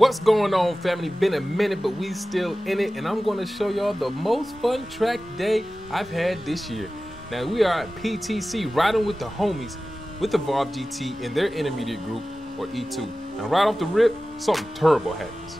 What's going on, family? Been a minute, but we still in it, and I'm going to show y'all the most fun track day I've had this year. Now, we are at PTC riding with the homies with Evolve GT in their intermediate group, or E2. Now, right off the rip, something terrible happens.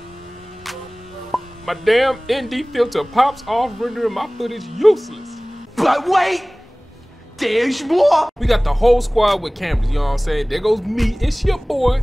My damn ND filter pops off, rendering my footage useless. But wait, there's more. We got the whole squad with cameras, you know what I'm saying? There goes me, it's your boy.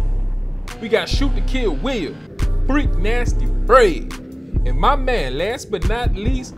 We got Shoot the Kill Will, Freak Nasty Fred, and my man, last but not least,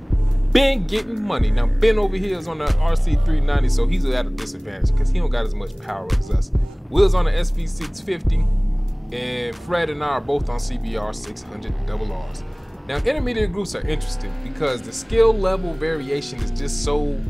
Ben getting money. Now, Ben over here is on the RC390, so he's at a disadvantage because he don't got as much power as us. Will's on the SV650, and Fred and I are both on CBR 600 double R's. Now, intermediate groups are interesting because the skill level variation is just so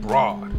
broad.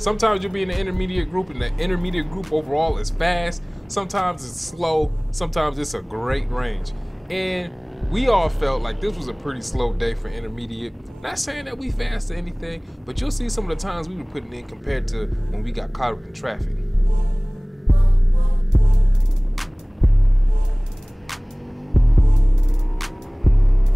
Sometimes you'll be in the intermediate group and the intermediate group overall is fast. Sometimes it's slow. Sometimes it's a great range. And we all felt like this was a pretty slow day for intermediate. Not saying that we fast or anything, but you'll see some of the times we were putting in compared to when we got caught up in traffic.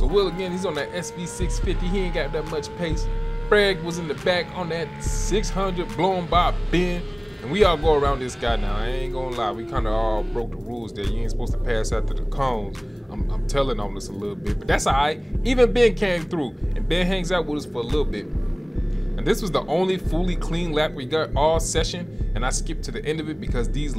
So Will again, he's on that SV650. He ain't got that much pace. Fred was in the back on that 600 blown by Ben. And we all go around this guy now. I ain't gonna lie, we kind of all broke the rules there. You ain't supposed to pass after the cones. I'm, I'm telling on this a little bit, but that's all right. Even Ben came through, and Ben hangs out with us for a little bit. And this was the only fully clean lap we got all session, and I skipped to the end of it because these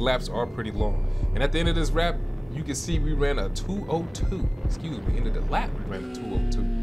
laps are pretty long. And at the end of this lap, you can see we ran a 202. Excuse me, of the lap, we ran a 202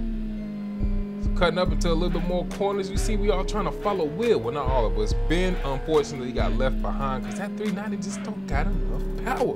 cutting up into a little bit more corners. You see, we all trying to follow Will. Well, not all of us. Ben, unfortunately, got left behind because that 390 just don't got enough power.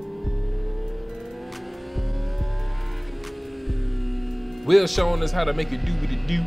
Will showing us how to make it do what it do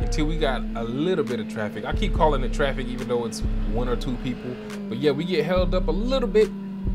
until we got a little bit of traffic. I keep calling it traffic even though it's one or two people. But yeah, we get held up a little bit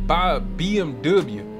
by a BMW.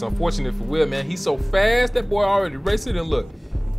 It's unfortunate for Will, man. He's so fast. That boy already racing. And look,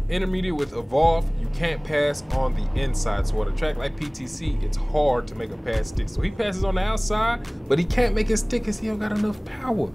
intermediate with Evolve, you can't pass on the inside. So on a track like PTC, it's hard to make a pass stick. So he passes on the outside, but he can't make it stick because he don't got enough power.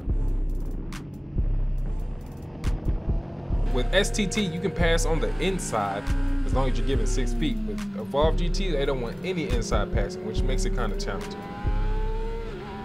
With STT, you can pass on the inside as long as you're giving six feet. With Evolve GT, they don't want any inside passing, which makes it kind of challenging.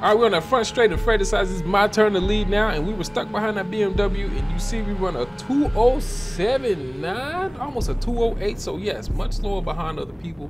All right, we're on that front straight, and Fred decides it's my turn to lead now, and we were stuck behind that BMW, and you see we run a 2079, almost a 208, so yes, much slower behind other people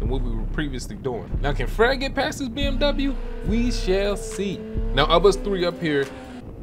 than what we were previously doing. Now, can Fred get past this BMW? We shall see. Now, of us three up here,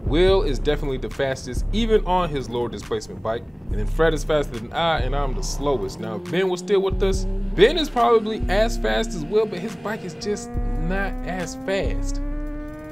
Will is definitely the fastest, even on his lower displacement bike. And then Fred is faster than I, and I'm the slowest. Now, Ben was still with us, Ben is probably as fast as Will, but his bike is just not as fast.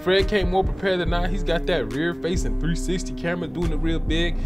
Fred came more prepared than I. He's got that rear facing 360 camera doing it real big.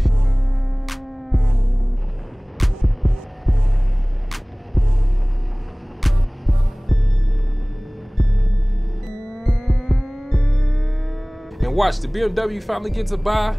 And watch, the BMW finally gets a buy.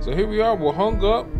So here we are, we're hung up.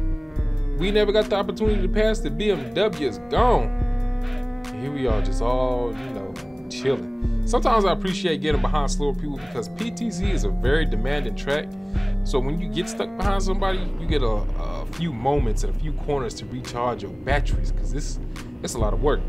We never got the opportunity to pass. The BMW is gone. And here we are, just all, you know, chilling. Sometimes I appreciate getting behind slower people because PTC is a very demanding track. So when you get stuck behind somebody, you get a, a few moments and a few corners to recharge your batteries because this it's a lot of work.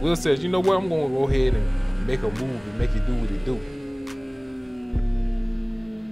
Will says, you know what, I'm gonna go ahead and make a move and make it do what it do.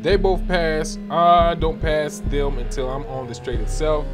They both pass. I don't pass them until I'm on the straight itself.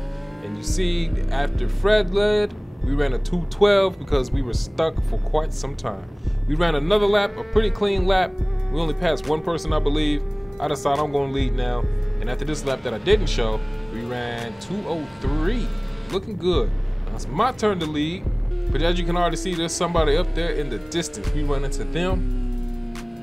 And you see, after Fred led, we ran a 212 because we were stuck for quite some time. We ran another lap, a pretty clean lap. We only passed one person, I believe. I decided I'm going to lead now. And after this lap that I didn't show, we ran 203. Looking good. Now it's my turn to lead. But as you can already see, there's somebody up there in the distance. We run into them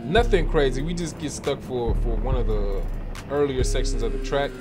nothing crazy. We just get stuck for, for one of the earlier sections of the track.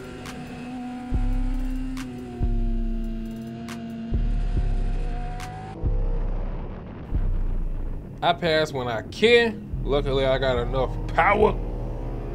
I pass when I can. Luckily, I got enough power.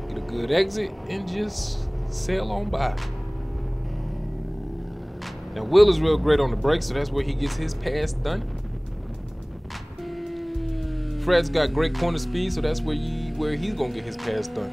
Get a good exit and just sail on by. Now Will is real great on the brakes, so that's where he gets his pass done. Fred's got great corner speed, so that's where where he's gonna get his pass done.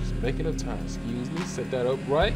Just making a time, excuse me. Set that up right.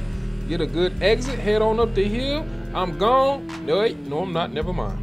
Get a good exit, head on up the hill. I'm gone. No, wait, no, I'm not. Never mind.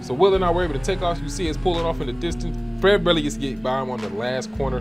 So Will and I were able to take off. You see us pulling off in the distance. Fred barely gets to get by him on the last corner.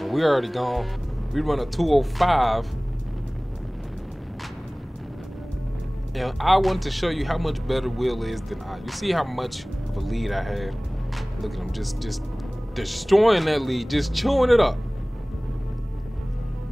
And we already gone. We run a 205 And I want to show you how much better Will is than I. You see how much of a lead I had? Look at him just just destroying that lead, just chewing it up.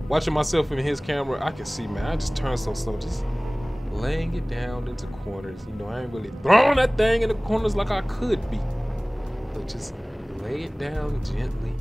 Watching myself in his camera, I can see, man, I just turn so slow, just laying it down into corners. You know, I ain't really throwing that thing in the corners like I could be. But just lay it down gently.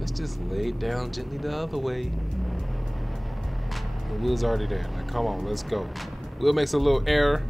Let's just lay it down gently the other way. The wheel's already there. Like, come on, let's go. Will makes a little error.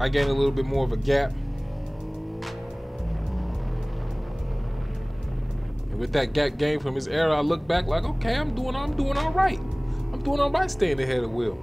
I gain a little bit more of a gap. And with that gap gain from his error, I look back like, okay, I'm doing, I'm doing all right. I'm doing all right staying ahead of Will.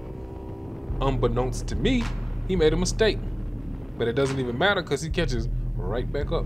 Unbeknownst to me, he made a mistake. But it doesn't even matter because he catches right back up.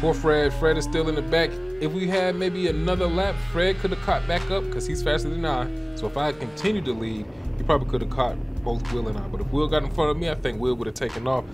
Poor Fred. Fred is still in the back. If we had maybe another lap, Fred could have caught back up because he's faster than I. So if I had continued to lead, he probably could have caught both Will and I. But if Will got in front of me, I think Will would have taken off.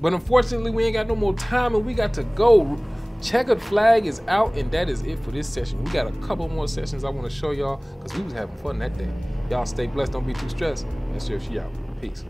But unfortunately, we ain't got no more time and we got to go. Checkered flag is out and that is it for this session. We got a couple more sessions I want to show y'all because we was having fun that day. Y'all stay blessed. Don't be too stressed. That's your she out. Peace.